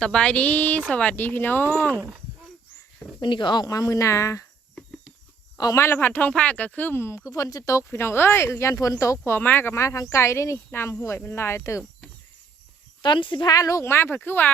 สบายดี สวัสดีพี่น้อง วันนี้ก็ออกมามือนา ออกมาละพัดท้องผ้าก็คืมคือฝนจะตกพี่น้อง เอ้ยยันฝนตกพอมากกับมาทางไกลได้นี่น้ำห่วยมันลายเติมตอนสิบห้าลูกมาผัดคือว่า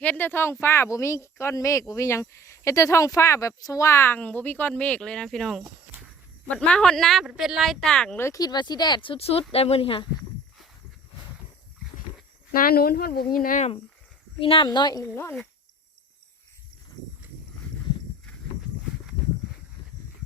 เห็นแต่ท้องฟ้าบ่มีก้อนเมฆบ่มียังเห็นแต่ท้องฟ้าแบบสว่างบ่มีก้อนเมฆเลยนะพี่น้องบัดมาฮอดหน้าผัดเป็นลายต่างเลยคิดว่าสิแดดสุดๆได้มื้อนี้ค่ะหน้านู้นฮอดบ่มีน้ำ มีน้ำน้อยหนึ่งเนาะนี่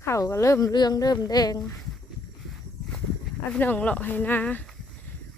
เข่าก็เริ่มเรื่องเริ่มแดงอาพี่น้องเลาะให้นา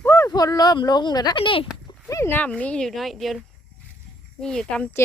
โอ้ยฝนเริ่มลงแล้วนะนี่นี่น้ำมีอยู่น้อยเดียวมีอยู่ตำเจ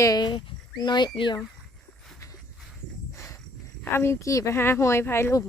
น้อยเดียวถ้ามิวกี้ไปหาหอยพายลุ่ม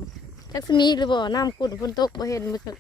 จักสมีหรือบ่น้ำขุ่นฝนตกบ่เห็นมือจัก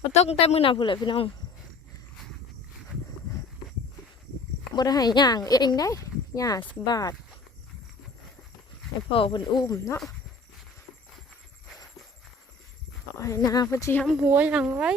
ฝนตกตั้งแต่มือนำพุ่นเลยพี่น้อง บ่ได้ให้ย่างเองได้หย่าสิบบาทให้พ่อเพิ่นอุ้มเนาะเอให้นาเพิ่นสิห้ำหัวอย่างไว้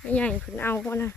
ไม่ใหญ่เพิ่นเอาพอนะ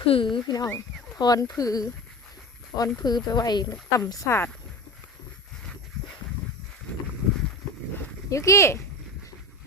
ผือพี่น้องทอนผือทอนผือไปไว้ต่ำศาสตร์ยูกิ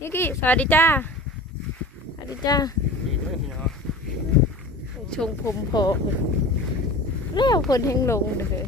ยูกิสวัสดีจ้าสวัสดีจ้า ชงผมพอแล้วคนแห้งลงเลย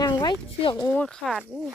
ยังไว้เสือกงัวขาดนี่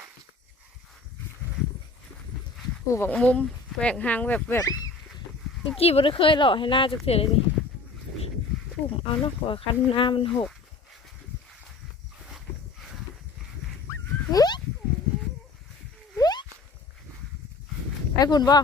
ผู้บอกมุมแหว่งหางแบบแบบเมื่อกี้บ่ได้เคยหล่อให้หน้าจักเสียเลยนี่ทุ่มเอาเนาะขอคันหน้ามันหกไปพุ่นบ่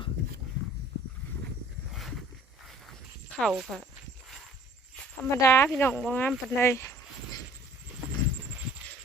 เข่าค่ะ ธรรมดาพี่น้องบ่งามปันใด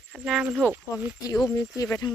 คันหน้ามันหกพอมีกี่อุ้มมีกี่ไปทาง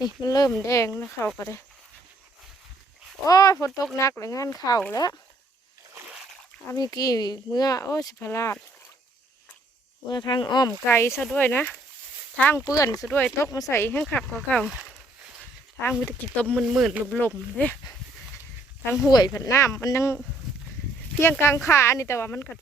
นี่มันเริ่มแดงแล้วเข่าก็ได้ โอ้ยฝนตกหนักเลยงานเข่าแล้วอามีกี่เมื่อโอ้ยสิพลาดเมื่อทางอ้อมไกลซะด้วยนะ ทางเปื้อนซะด้วยตกมาใส่แห้งขับกว่าเก่าทางมีตะกิตมมื่นมื่นๆลมๆเนี่ยทางห่วยผันน้ำมันยัง เพียงกลางขาอันี่แต่ว่ามันก็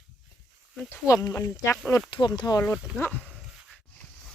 มันท่วมมันจักรถท่วมทอรถเนาะ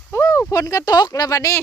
โอ้ฝนก็ตกแล้วบัดนี้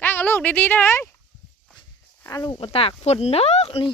กางเอาลูกดีๆนะเฮ้ยอาลูกมาตากฝนเนกนี่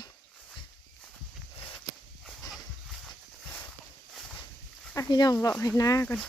อะพี่น้องเลาะให้หน้ากัน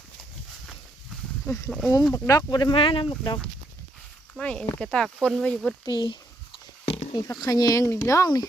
อื้อบักอุ้มบักดอกบริมานะบักดอก ไม่กระตากฝนไว้อยู่บนปี นี่ผักขยงนี่พี่น้องนี่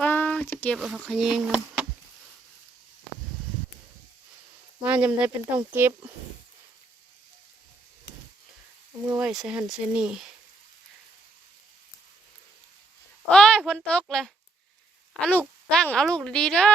ป้าจะเก็บเอาผักขยงเนาะมาจำได้เป็นต้องเก็บเมื่อไว้ใส่หันใส่นี่โอ้ยฝนตกเลยเอาลูกกั้งเอาลูกดีๆเด้อ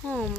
หอม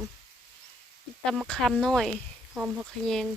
ตำมะขามหน่อย หอมผักขะแยง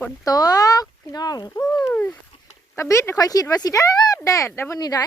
ฝนตกพี่น้องอตะบิดคอยคิดว่าสิแดดแดดแต่วันนี้ได้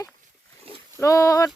โลด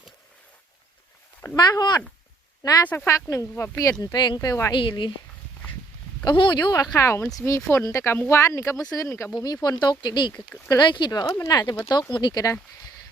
มาฮอดหน้าสักพักหนึ่งว่าเปลี่ยนแปลงไปไวอีลีก็หู้ยู่ว่าข่าวมันมีฝนแต่กับเมื่อวานนี่ก็เมื่อซื้อนี่ก็บ่มีฝนตกจากดีก็เลยคิดว่าเออมันน่าจะบ่ตกมื้อนี้ก็ได้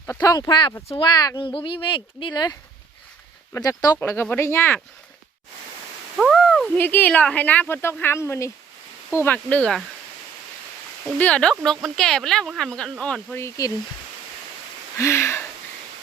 ปะท้องผ้าผัดสว่างบ่มีเมฆนี่เลย มันจะตกแล้วก็บ่ได้ยากโอ้มีกี่รอให้น้าฝนตกห้ำมื้อนี้ผู้หมักเดือ เดือดกดกมันแก่ไปแล้วบางหันมันก็อ่อนพอดีกิน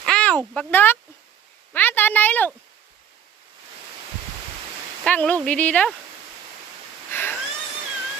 อ้าว บักดกมาตอนไหนลูกตั้งลูกดีๆเด้อ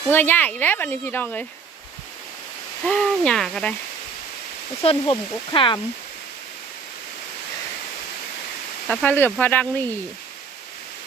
เมื่อยาอีกแล้วบันนี้พี่น้องเลยหยาก็ได้ส้นผมกุกขามแต่ผ้าเหลือมผ้าดังนี่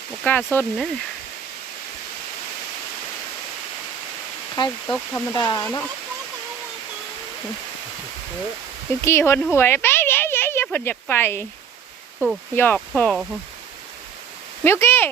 บกล้าส้นนะใคร ตกธรรมดาเนาะยูกี้หนหวยเป๊ะเย้เย้เย้เพิ่นอยากไปโอ้หยอกพ่อมิวกี้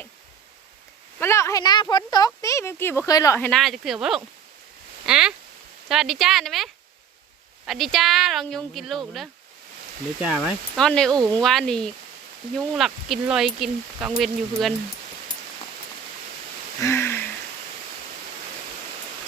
มาเลาะให้หน้าพ้นตกติเมื่อกี้บ่เคยเลาะให้หน้าจะเถื่อบ่ลูกอะสวัสดีจ้าได้ไหมสวัสดีจ้าลองยุงกินลูกเด้อเดี๋ยวจ้าไหมนอนในอู่เมื่อวานนี่ยุงหลักกินลอยกินกลางเวนอยู่เพื่อน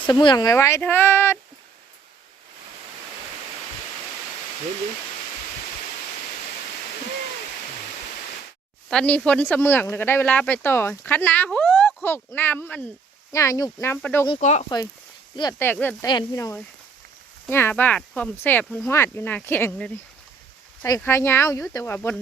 สมืองไว้ไว้เถิดเฮ้ยยิงตอนนี้ฝนเสมืองเลยก็ได้เวลาไปต่อ คันนาหกหกน้ำมันหญ้าหยุบน้ำประดงเกาะคอยเลือดแตกเลือดแตนพี่น้องเลยหญ้าบาดพร้อมแสบพนหวาดอยู่หน้าแข็งเลยดิใส่ขายาวอยู่แต่ว่าบน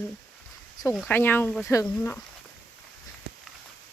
ส่งขายาวบ่ถึงเนาะ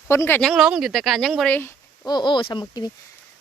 คนกันยังลงอยู่แต่กันยังบริโอ้โอ้สามัคคี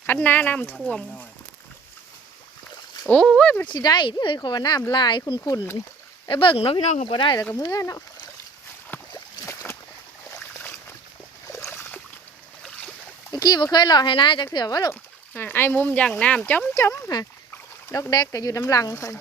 คันนาน้ำท่วม โอ้ยมันสิได้ที่เคยเขาว่าน้ำลายคุณคุณไอ้เบิ่งเนาะพี่น้องเขาบ่ได้แล้วก็เมื่อเนาะเมื่อกี้บ่เคยหล่อให้นาจักเถื่อวะลูกไอ้มุมอย่างน้ำจ้อมจ้อมฮะดอกแดกก็อยู่น้ำลังคัน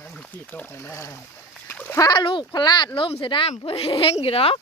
พาลูกพลาดล้มเสียน้ำเพื่อแห้งอยู่เนาะ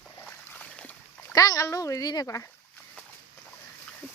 ก้างเอาลูกเลยดีดีกว่า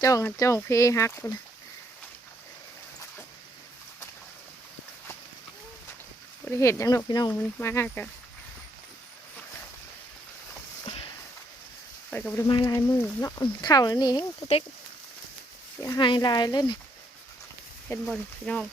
จ้องจ้องเพฮักพุ่นน่ บริเหตุยังดอกพี่น้องมันมากอะไปกับบริมาลายมือเนาะเข่าแล้วนี่แห้งตัวเต็กเสียหายลายเล่นเห็นบอลพี่น้อง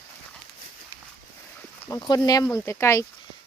บางคนแนมเบิ่งแต่ไกล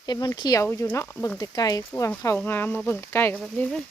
เห็นมันเขียวอยู่เนาะเบิ่งแต่ไกลคือว่าเข่างามมาเบิ่งไกลกับแบบนี้เลย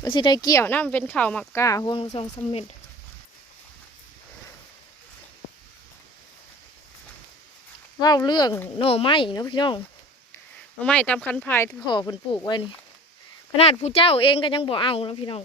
มันสิได้เกี่ยวนะมันเป็นเข่าหมักกาห่วงสองสามเม็ดเว่าเรื่องหน่อไม้เนาะพี่น้องหน่อไม้ตามคันพายที่พ่อเพิ่นปลูกไว้นี่ ขนาดผู้เจ้าเองก็ยังบ่เอาเนาะพี่น้อง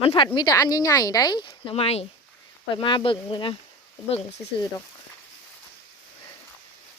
มันผัดมีแต่อันใหญ่ๆได้หน่อไม้ปล่อยมาเบิ่งเลยนะเบิ่งซื่อๆดอก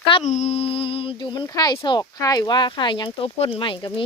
กำอยู่มันค่ายศอกค่ายว่าค่ายยังตัวพ่นใหม่ก็มี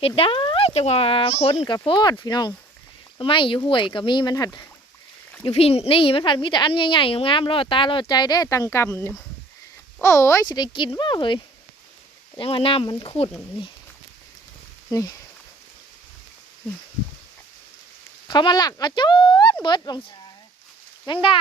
เห็ดได้จังว่าคนกับโพดพี่น้องไม่อยู่ห่วยก็มีมันหัด อยู่พี่นี่มันผัดมีแต่อันใหญ่ๆงามๆรอตารอใจได้ตังกำเนี่ยโอ้ยสิได้กินว่าเฮ้ยยังว่าน้ำมันขุ่นนี่นี่อืมเขามาหลักเอาจนเบิดบังแมงดา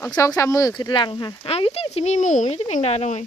ออกสองสามมือขึ้นหลังค่ะอ้าวอยุติสิมีหมูอยุติแมงดาหน่อย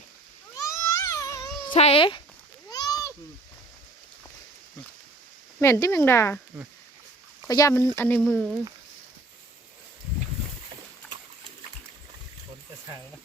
ใช่แม่นที่แมงดาขอยามันอันในมือ ฝนจะสั่งนะ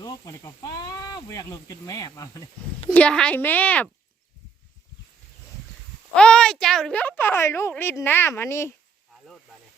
ลูกมันก็ฟ้าเวียกลงจนแม่มาเนี่ยอย่าให้แม่โอ้ย เจ้าเพื่อปล่อยลูกลิ้นน้ำอันนี้ปลาโลดมาเนี่ย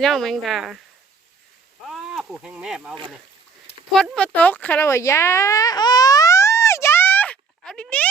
เจ้าแมงดาฟ้าผูกแห้งแม่มาเอามาเนี่ยพ้นประตกคารวะยาโอ้ยอยาเอาดี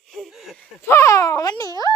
ๆพ่อมันหนีโอ้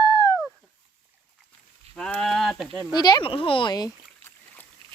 ฟ้าแต่ได้มา นี่ได้หมังหอย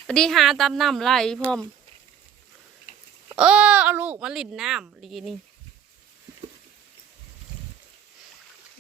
พอดีหาตามน้ำไหลพร้อม เออเอาลูกมาลินน้ำลีนี่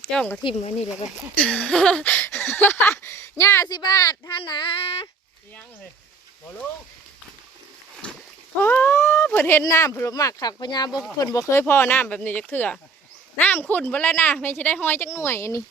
จ้องกระทิมไว้นี่เดี๋ยวกันย่าสิบาทท่านนะยังเลยบ่ลูกโอ้เพิ่นเห็นน้ำเพิ่นบ่มักคักพญาบ่เพิ่นบ่เคยพ่อน้ำแบบนี้จักเถื่อน้ำขุ่นบ่แล้วนะไม่ใช่ได้หอยจักหน่วยอันนี้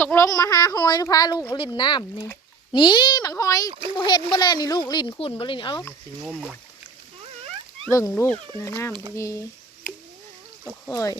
ตกลงมาหาหอยหรือพาลูกลินน้ำนี่ นี่บางหอยบ่เห็นบ่แล้วนี่ลูกลินขุ่นบ่ลินเอ้าสิงมเบิ่งลูกนะน้ำดีๆก็ค่อย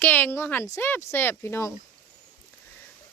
แกงก็หั่นแซ่บแซ่บๆพี่น้อง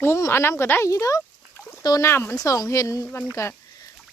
งุ้มเอาน้ำก็ได้อยี่ดอกตัวน้ำมันส่องเห็นมันก็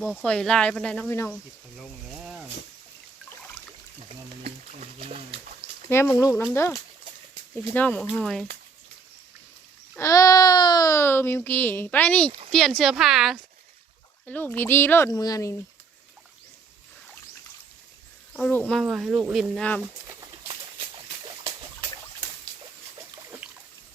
บ่ค่อยลายปานใดเนาะพี่น้องติดไปลงแล้วมันมีคนที่นั่งแม่มึงลูกน้ำเด้อนี่พี่น้องหมอหอย เออมิวกี้ไปนี่เปลี่ยนเสื้อผ้าให้ลูกดีๆโลดมือนี่นี่เอาลูกมาไว้ให้ลูกลินน้ำ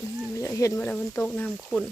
อืมเห็นมาแล้วมันตกน้ำขุ่น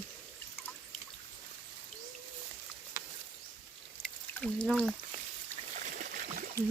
น้อง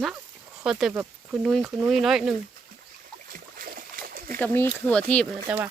นะขอแต่แบบคุณนุ้ยคุณนุ้ยน้อยหนึ่ง มันก็มีขัวทีบนะแต่ว่า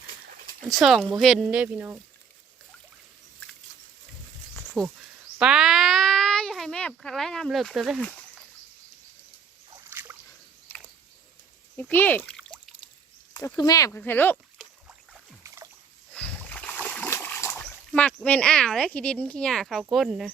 มันส่องบ่เห็นเด้พี่น้องโูป้าอย่าให้แม่ขักไร้น้ำเลิกเตอเลยนิกกี้เจ้าคือแม่ขักใส่ลูกหมักเมนอ่าวและขี้ดินขี้หญ้าเขาก้นนะ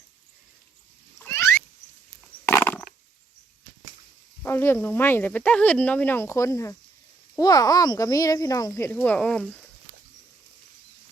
เอาเรื่องน้องไม้เลยไปตาหืนเนาะพี่น้องคนค่ะ หัวอ้อมก็มีเลยพี่น้องเห็ดหัวอ้อม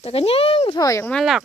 แต่ก็ยังถอยอย่างมาหลัก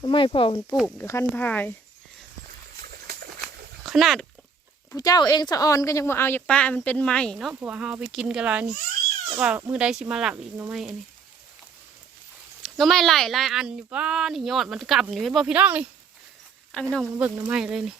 ทำไมพ่อมันปลูกอยู่ขั้นพาย ขนาดผู้เจ้าเองสะออนก็ยังมาเอาอยากป้ามันเป็นไม้เนาะเพราะว่าเราไปกินกันแล้วนี่แต่ว่ามือใดสิมาหลักอีกน้อไม้อันนี้น้อไม้ไหลายหลายอันอยู่ป้านี่ยอดมันกลับอยู่เห็นบ่พี่น้องนี่เอพี่น้องมาเบิ่งน้อไม้เลยนี่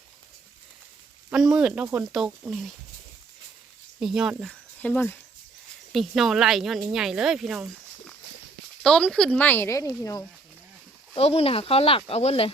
มันมืดเนาะฝนตกนี่ นี่ยอดนะเห็นบ่นนี่หนอไหลยอดใหญ่เลยพี่น้องโตมันขึ้นใหม่เด้นี่พี่น้องโตมือหนาเขาหลักเอาเบิดเลย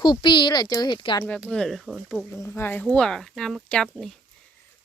ครูปีแหละเจอเหตุการณ์แบบเมื่อฝนปลูกลงพายหัวน้ำมักจับนี่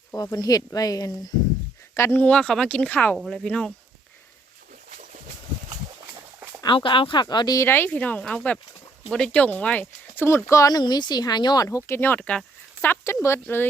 พราะว่าเพิ่นเห็ดไว้อันกันงัวเขามากินเข้าเลยพี่น้อง เอาก็เอาขักเอาดีได้พี่น้อง เอาแบบบริจงไว้ สมุดกอหนึ่งมีสี่หายอดหกเจ็ดยอดกะ ซับจนเบิดเลย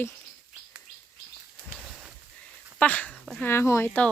ปะไปหาหอยต่อ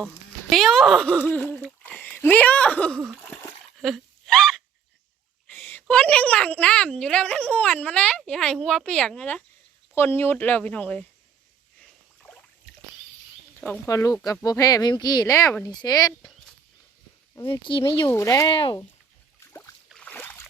มิวมิวคนยังหมักน้ำอยู่แล้วนั่งม่วนมาแล้วอย่าให้หัวเปียกนะจ๊ะพลยุดแล้วพี่น้องเอ้ยสองพ่อลูกกับโบแพ้มิวกี้แล้ววันนี้เสร็จมิวกี้ไม่อยู่แล้ว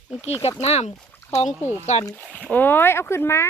มิวกี้กับน้ำคลองขู่กัน โอ้ยเอาขึ้นมา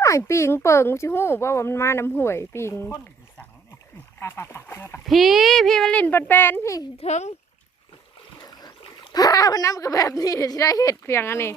หน่อยปิงเปิงชิฮู้ว่าว่ามันมาน้ำห่วยปิงคนผีสังเนี่ยปลาปลาปักเจอปลาพี่พี่มาเล่นปันแปนพี่ถึงพามันน้ำกับแบบนี้เดี๋ยวจะได้เห็ดเพียงอันนี้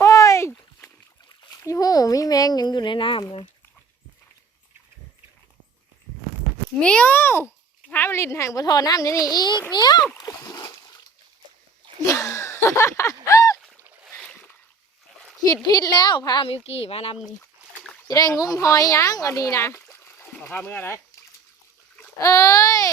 โอ้ยพี่หูมีแมงยังอยู่ในน้ำนะมิวพามาเลินห่างบนทอน้ำนี่นี่อีกมิว ผิดผิดแล้วพามิวกี้มานำนี่จะได้งุ้มหอยยังวันนี้นะเอาผ้าเมื่อไรเอ้ย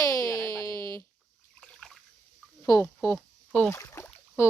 ผูผูผูผู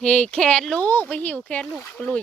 เฮ้แขนลูกไปหิวแขนลูกลุย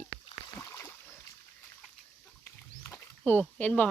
ผูเห็นบ่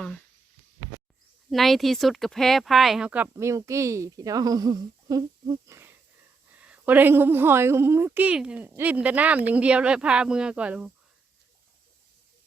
ในที่สุดกับแพ้พ่ายเขากับมิวกี้พี่น้องบ่ได้งุมหอยงุมมิวกี้ลิ้นแต่น้ำอย่างเดียวเลยพาเมื่อก่อน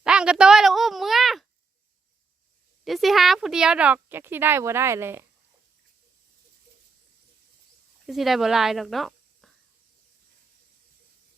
ตั้งกระโต้ยแล้วอุ้มเมื่อเดี๋ยวสิหาผู้เดียวดอกจักที่ได้บ่ได้เลยก็สิได้บ่หลายดอกเนาะ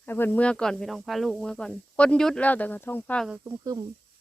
ให้เพิ่นเมื่อก่อนพี่น้องพาลูกเมื่อก่อนคนหยุดแล้วแต่ก็ท้องฟ้าก็ครึม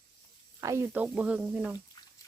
ๆใครอยู่ตกบ่เฮงพี่น้อง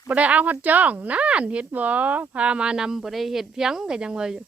บ่ได้เอาฮอดจ้องนั่นเฮ็ดบ่พามานำบ่ได้เฮ็ดเพียงก็ยังว่าอยู่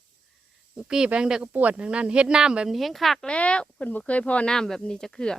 เมื่อกี้แปลงได้ก็ปวดทั้งนั้นเฮ็ดน้ำแบบนี้แห้งคักแล้วเพิ่นบ่เคยพอน้ำแบบนี้จักเทื่อ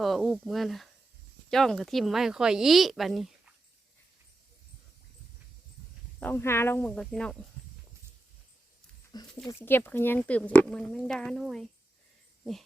ออูบเมื่อละจ้องก็ทิ่มไว้ค่อยอีบัดนี้ลองหาลองเบิ่งก่อนพี่น้องจะเก็บขยังตื่มสิเหมือนแมงดาหน่อยนี่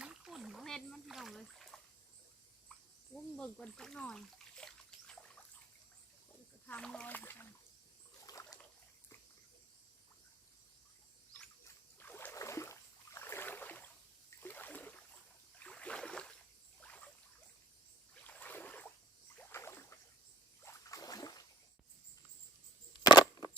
มันขุ่นเห็นมันพี่น้องเลยวุ้มเบิ่งก่อนสักหน่อย ทำรอยกัน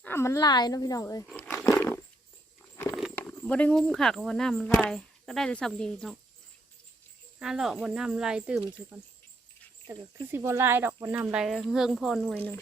อะมันลายนะพี่น้องเอ้ยบ่ได้งุ้มขักว่าน้ำมันลาย ก็ได้แต่สำดีเนาะน่าเลาะบนน้ำลายตื่มสิก่อนแต่ก็คือสิบลายดอกบนน้ำลายเฮืองพอหน่วยหนึ่ง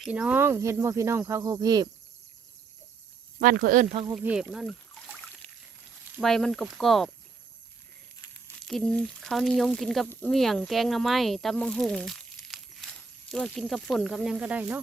พี่น้องเห็นบ่พี่น้องพักโคเพบบ้านเขาเอิ้นพักโคเพบนั่นใบมันกรอบๆกินเขานิยมกินกับเมี่ยงแกงหน่อไม้ตำบังหุงหรือว่ากินกับป่นกับยังก็ได้เนาะ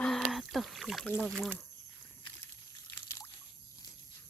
อ่าต่อเห็นบ่พี่น้อง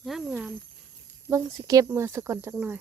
งามงามเบิ่งสิเก็บมือสะก่อนจักหน่อย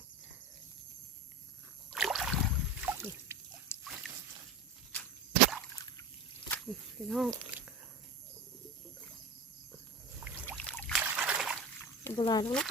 พี่น้องโบราณแล้วนะ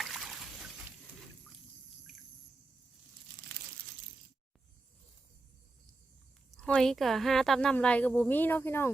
หอยกะหาตามน้ำไหลกับบูมีเนาะพี่น้อง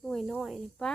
หน่วยน้อยนี่ปะ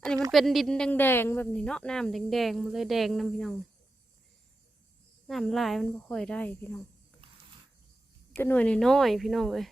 อันนี้มันเป็นดินแดงๆแบบนี้เนาะน้ำแดงๆมันเลยแดงน้ำพี่น้องน้ำลายมันไม่ค่อยได้พี่น้อง ก็หน่วยน้อยพี่น้องเว้ย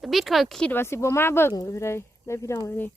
ตบิดเคยคิดว่าสิบมาเบิ่งเลยเลยเลยพี่น้องนี่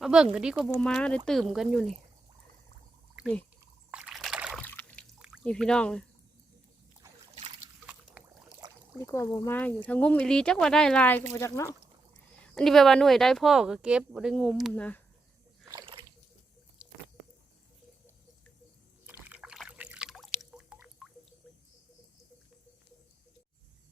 มาเบิ่งก็ดีกว่าบมาเลยตื่มกันอยู่นี่ นี่ นี่พี่น้องดีกว่าบมาอยู่ทางงุ้มอีลีจักว่าได้ลายก็มาจากเนาะ อันนี้ไปว่าหน่วยได้พ่อก็เก็บได้งุ้มนะ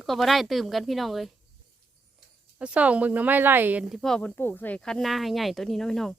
ดีกว่าบ่ได้ตื่มกันพี่น้องเลยส่องเบิ่งหน้ำไม้ไล่อันที่พ่อเพิ่นปลูกใส่คันหน้าให้ใหญ่ตัวนี้เนาะพี่น้อง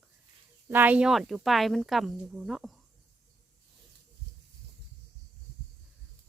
ลายยอดอยู่ปลายมันกำอยู่เนาะ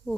โอ้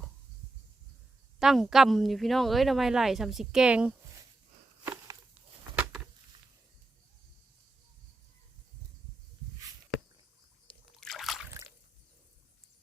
ตั้งกำอยู่พี่น้องเอ้ยน้ำไม้ไล่สำสิแกง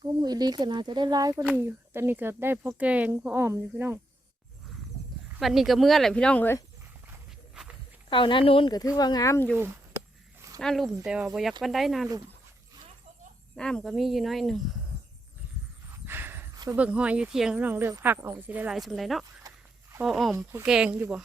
ก็มือลีกันนะจะได้ลายกว่านี้อยู่แต่นี่ก็ได้พอแกงพออ่อมอยู่พี่น้อง วันนี้ก็เมื่อแหละพี่น้องเลยเขาหน้านู้นก็ถือว่างามอยู่หน้าลุ่มแต่ว่าบอยากปันได้หน้าลุ่มน้ำก็มีอยู่น้อยหนึ่งไปเบิ่งหอยอยู่เทียงน้องเลือกผักเออกสิได้หลายสมไดเนาะพออ่อมพอแกงอยู่บ่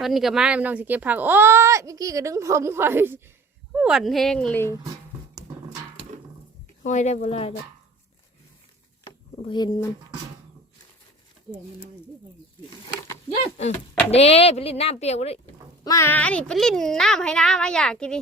ตอนนี้ก็มาพี่น้องสิเก็บผักโอ้ยเมื่อกี้ก็ดึงผมหอยหวนแห้งเลยหอยได้บ่ลายดอกบ่เห็นมัน เด้ไปลิ้นน้ำเปียกเลยมานี่ไปลิ้นน้ำให้น้ำมาอยากกินดิ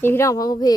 นี่พี่น้องพ่อคุณพี่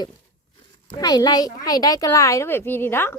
ให้ไล่ให้ได้กระลายนะเว้ยพี่นี่เนาะ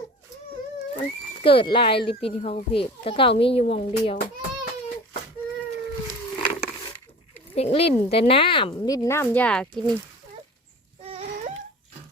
มันเกิดลายลิปีนี่พ่อคุณพี่แต่เก่ามีอยู่มองเดียวเด็กลิ้นแต่น้ำลิ้นน้ำอยากกินนี่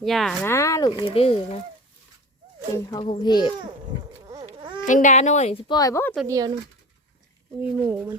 อย่านะลูกอย่าดื้อนะเป็นพ่อคุณพี่ แมงดาหน่อยสิปล่อยบ่ตัวเดียวนึงมีหมูมัน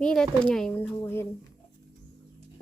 มีได้ตัวใหญ่มันทำบ่เห็น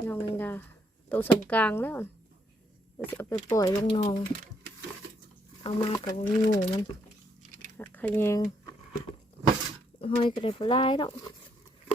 น้องแมงดาตัวสำกลางแล้วเราจะเอาไปปล่อยลงนอง เอามากับมีหมูมันหักขะแยงห้อยกระเด็บลายแล้ว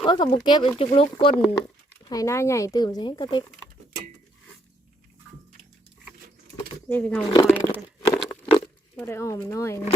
โอ้ยกับบุกเก็บจุกลุกก้นให้หน้าใหญ่ตื่มใช่กระติกนี่เป็นทองหอยกัน ก็ได้ออมน้อยนะ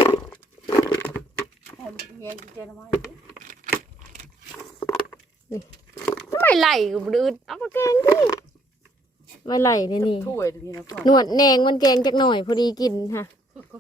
ทำไมไหลกับดืดเอามาแกงดิไม่ไหลเนี่ยนี่ถ้วยตรงนี้นะพ่อหนวดแนงมันแกงจักหน่อย พอดีกินค่ะ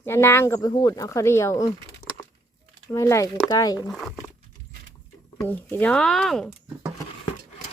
อย่านางกับไปหูดเอาเขาวเดียวอือไม่ไหลใกล้ๆนี่นี่พี่น้อง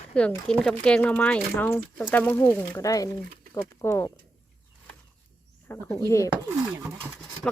เครื่องกินกับแกงหน่อไม้เขาตำตำมะหุ่งก็ได้นี่กรอบกรอบๆผักหูเห็บ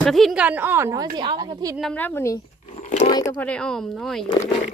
เหนียวนะมักกะทินกันอ่อนเขาสิเอามักกะทินนำแล้วมันนี่น้อยก็พอได้อ้อมน้อยอยู่น้อย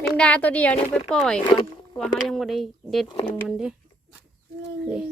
แมงดาตัวเดียวเนี่ยไปปล่อยก่อนเพราะว่าเขายังไม่ได้เด็ดหยังมันเด้นี่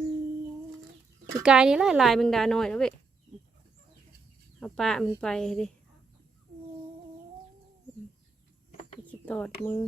ปีกายนี้ลายลายๆแมงดาน้อยแล้วเว้ยเอาปลามันไปดิสิตอดมือ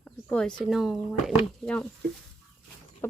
เอาไปปล่อยใส่นองไว้นี่พี่น้องก็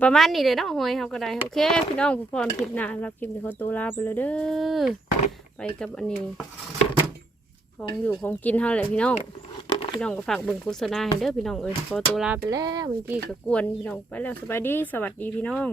ประมาณนี้เลยเนาะหอยเขาก็ได้โอเค พี่น้องผู้พรคลิปหน้ารับคลิปนี้ขอตัวลาไปเลยเด้อไปกับอันนี้ ของอยู่ของกินเท่าไหร่พี่น้อง พี่น้องก็ฝากเบิ่งโฆษณาให้เด้อพี่น้องเอ้ยขอตัวลาไปแล้วเมื่อกี้ก็กวนพี่น้องไปแล้วสบายดีสวัสดีพี่น้อง